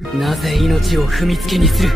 なぜ命を踏みつけにする？